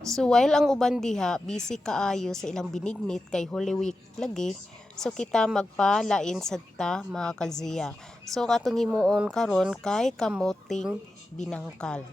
So while ang uban diha busy kaayo sa ilang binignit kay Holy Week lagi, so kita magpalain sa ta mga kaziya. So ang atong himuon karon kay kamuting binangkal.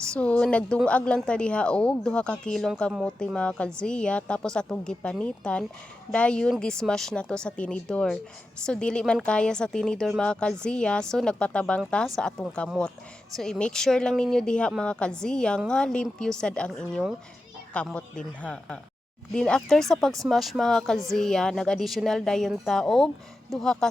So nagdungag lang ta diha og duha ka kilong kamuti mga kaziya tapos atong gipanitan dayon gismash na to sa tinidor. So dili man kaya sa tinidor mga kaziya so nagpatabang ta sa atong kamot. So i-make sure lang ninyo diha mga kaziya nga limpyo sad ang inyong kamot dinha. Din after sa pag-smash mga kaziya, nag-additional dayon ta og duha ka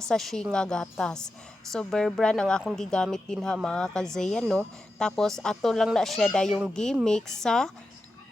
sachet nga gatas. So Bear ang akong gigamit din ha mga kaziya no. Tapos ato lang na siya dayong gi-mix sa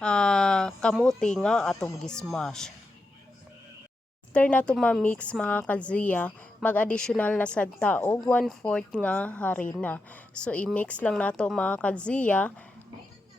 ah, kamuti nga atong gi-smash. After na to ma-mix mga kaziya, mag-additional na sad ta og 1/4 nga harina. So i-mix lang nato mga kaziya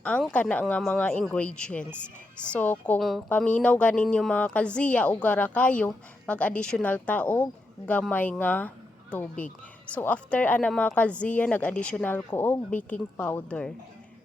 ang kana nga mga ingredients. So kung paminaw ganin yung mga kaziya o gara kayo, mag-additional ta og gamay nga tubig. So after ana mga kaziya, nag-additional ko og baking powder.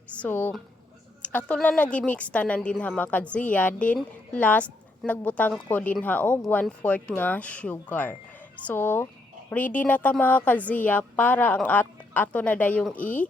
So ato na nagimix tanan din ha mga kaziya, din last nagbutang ko din ha og 1/4 nga sugar. So ready na ta mga kaziya para ang at ato na dayong i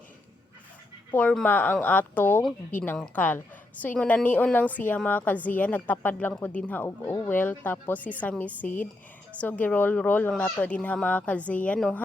forma ang atong binangkal. So ingon na nion lang siya mga kaziya, nagtapad lang ko din ha og oil tapos sesame seed. So giroll-roll lang nato din ha mga kaziya no. ha.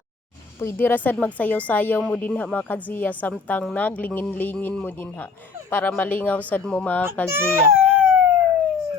Pwede ra sad magsayaw-sayaw mo din ha mga kaziya samtang naglingin-lingin mo din ha para malingaw sad mo mga kaziya.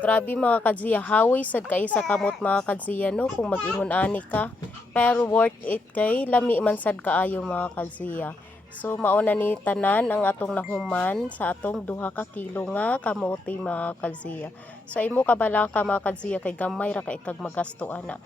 Grabe mga kadziya, hawi sad kay sa kamot mga kadziya no kung mag-ingon ani ka. Pero worth it kay lami man sad kaayo mga kadziya. So mauna ni tanan ang atong nahuman sa atong duha ka kilo nga kamote mga kadziya. So imo kabala ka mga kadziya kay gamay ra kay kag magasto ana.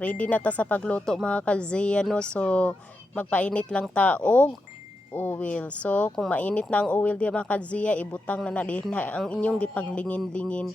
Ready na ta sa pagluto mga kadziya no. So magpainit lang ta og oil. So kung mainit na ang oil di mga kadziya, ibutang na na din ang inyong gipanglingin-lingin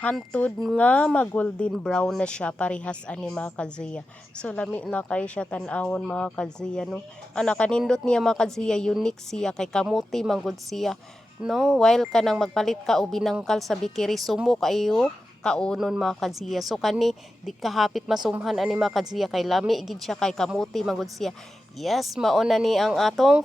hantod nga mag golden brown na siya parehas ani mga kaziya. So lami na kay siya tan-awon mga kaziya no. Ana kanindot niya mga kaziya unique siya kay kamuti manggod siya. No, while kanang magpalit ka o binangkal sa bikiri sumo kayo kaunon mga kaziya. So kani di kahapit masumhan ani mga kaziya kay lami gid siya kay kamuti manggod siya. Yes, mao na ni ang atong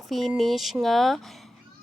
finish nga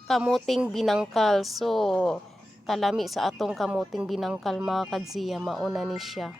kamuting binangkal. So kalami sa atong kamuting binangkal mga kadziya mauna ni siya.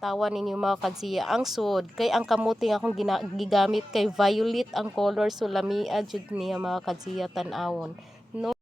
Tawa ninyo mga kadziya ang sud. Kay ang kamuting akong gina- gigamit kay violet ang color so lamia jud niya mga kadziya tan-awon. No?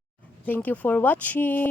Thank you for watching